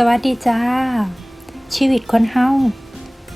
สวัสดีจ้า ชีวิตคนเฮา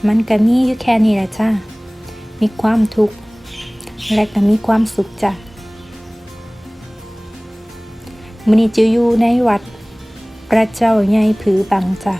มันก็มีอยู่แค่นี้แหละจ้า มีความทุกข์ และก็มีความสุขจ้ะมื้อนี้จิวอยู่ในวัด พระเจ้าใหญ่ผือบังจ้ะ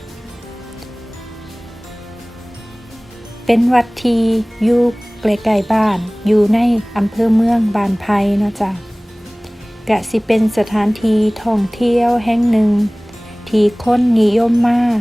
เป็นวัดที่อยู่ใกลๆบ้าน อยู่ในอำเภอเมืองบานไพเนาะจ้ะกะสิเป็นสถานที่ท่องเที่ยวแห่งหนึ่ง ที่คนนิยมมาก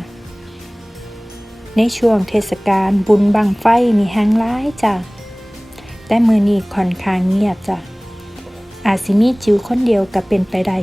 ในช่วงเทศกาลบุญบังไฟมีแห้งร้ายจ้ะ แต่มือนี้ค่อนข้างเงียบจ้ะ อาจสิมีจิวคนเดียวก็เป็นไปได้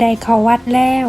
ได้เข้าวัดแล้ว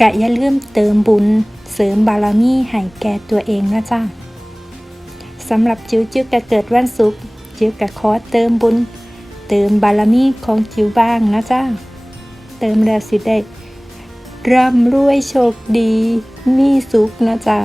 กะอย่าลืมเติมบุญ เสริมบารมีให้แก่ตัวเองนะจ้าสำหรับจิวจิวกะเกิดวันศุกร์จิวกะขอเติมบุญ เติมบารมีของจิวบ้างนะจ้าเติมแล้วสิได้ร่ำรวยโชคดี มีสุขนะจ้า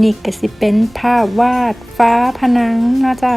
นี่ก็สิเป็นภาพวาดฟ้าผนังนะจ้า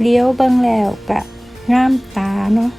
เลี้ยวเบิ่งแล้วกะงามตาเนาะ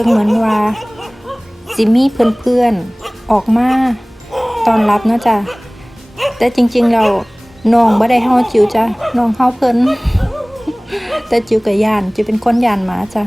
บิ่งเหมือนว่าสิมีเพื่อนๆออกมาตอนรับเนาะจ้ะแต่จริงๆเราน้องบ่ได้เฮาจิวจ้ะน้องเฮาเพิ่นแต่จิวก็ย่านจิวเป็นคนยานหมาจ้ะ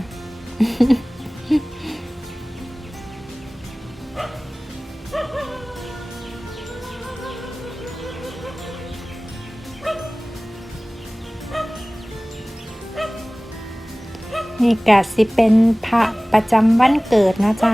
นี่กะสิเป็นพระประจำวันเกิดนะจ้า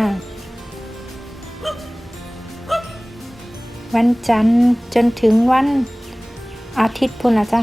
วันจันทร์จนถึงวันอาทิตย์พุ่นละจ้า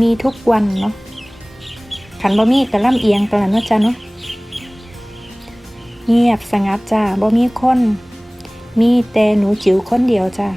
มีทุกวันเนาะขันบ่มีกระล่ำเอียงกันละเนาะจ้าเนาะเงียบสงัดจ้าบ่มีคน มีแต่หนูจิ๋วคนเดียวจ้า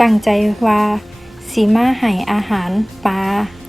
ตั้งใจว่าสีมาให้อาหารปลา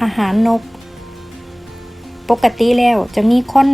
อาหารนก ปกติแล้วจะมีคน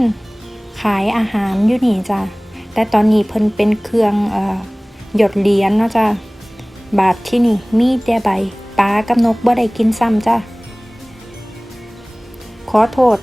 ขายอาหารอยู่นี่จ้ะแต่ตอนนี้เพิ่นเป็นเครื่องอหยดเหรียญเนาะจ้ะบาทที่นี่มีแต่ใบปลากับนกบ่ได้กินซ้ำจ้ะขอโทษ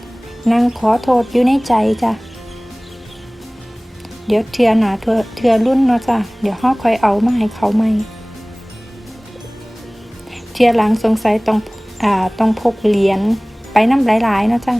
นั่งขอโทษอยู่ในใจจ้ะเดี๋ยวเทือหนาเทือเทือรุ่นเนาะจ้ะเดี๋ยวห้อคอยเอามาให้เขาใหม่ เทียหลังสงสัยต้องอ่าต้องพกเหรียญไปน้ำหลายๆนะจ๊ะ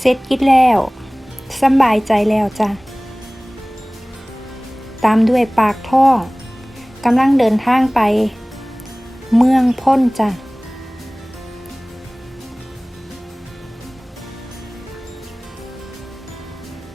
เสร็จกิจแล้วสบายใจแล้วจ้ะ ตามด้วยปากท่องกำลังเดินทางไป เมืองพ้นจ้ะ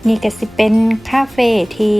นี่ก็สิเป็นคาเฟ่ที่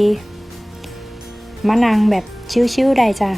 มานั่งแบบชิวๆได้จ้ะ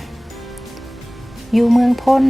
อยู่เมืองพ้น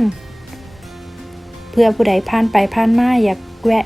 เพื่อผู้ใดผ่านไปผ่านมาอยากแวะ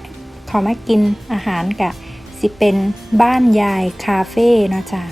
เขามากินอาหารกะสิเป็นบ้านยายคาเฟ่เนาะจ้ะ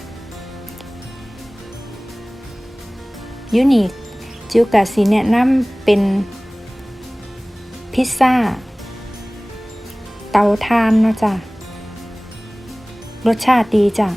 ยูนี่จิวกะสิแนะนำเป็นพิซซ่า เตาถ่านเนาะจ้ะ รสชาติดีจ้ะ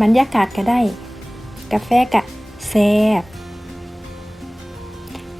บรรยากาศก็ได้ กาแฟกะแซ่บ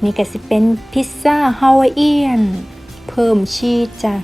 นี่ก็สิเป็นพิซซ่าฮาวายเอียน เพิ่มชีสจ้ะ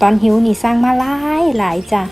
ตอนหิวนี่สร้างมาหลายหลายจ้ะ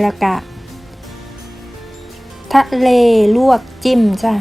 แล้วก็ทะเลลวกจิ้มจ้ะ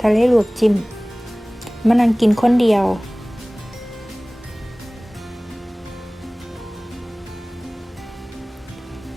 ทะเลลวกจิ้มมานั่งกินคนเดียว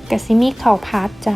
กะซิมีข้าวผัดจ้ะ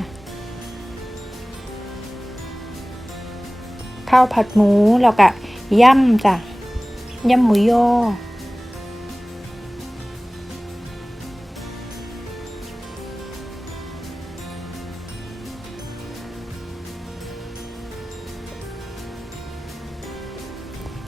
ข้าวผัดหมูแล้วก็ย่ำจ้ะย่ำหมูยอ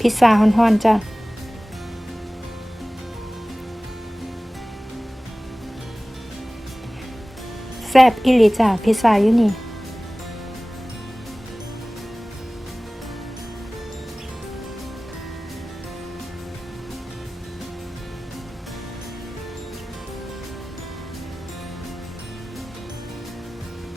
พิซซ่าฮ้อนๆจ้ะแซ่บอิลิจ้ะพิซซ่าอยู่นี่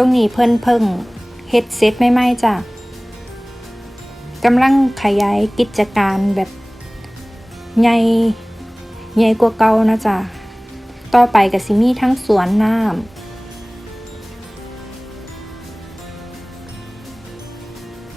ตรงนี้เพิ่นเพิ่งเฮ็ดเซตใหม่จ้ะกำลังขยายกิจการแบบใหญ่ใหญ่กว่าเก่านะจ๊ะต่อไปก็สิมี่ทั้งสวนน้ำ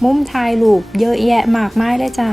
มุมถ่ายรูปเยอะแยะมากมายเลยจ้ะ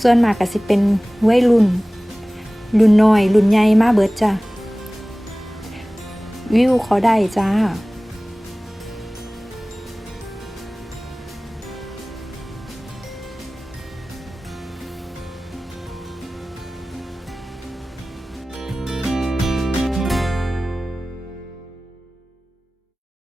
ส่วนมากก็สิเป็นวัยรุ่น รุ่นน้อย รุ่นใหญ่มาเบิดจ้ะวิวเขาได้จ้า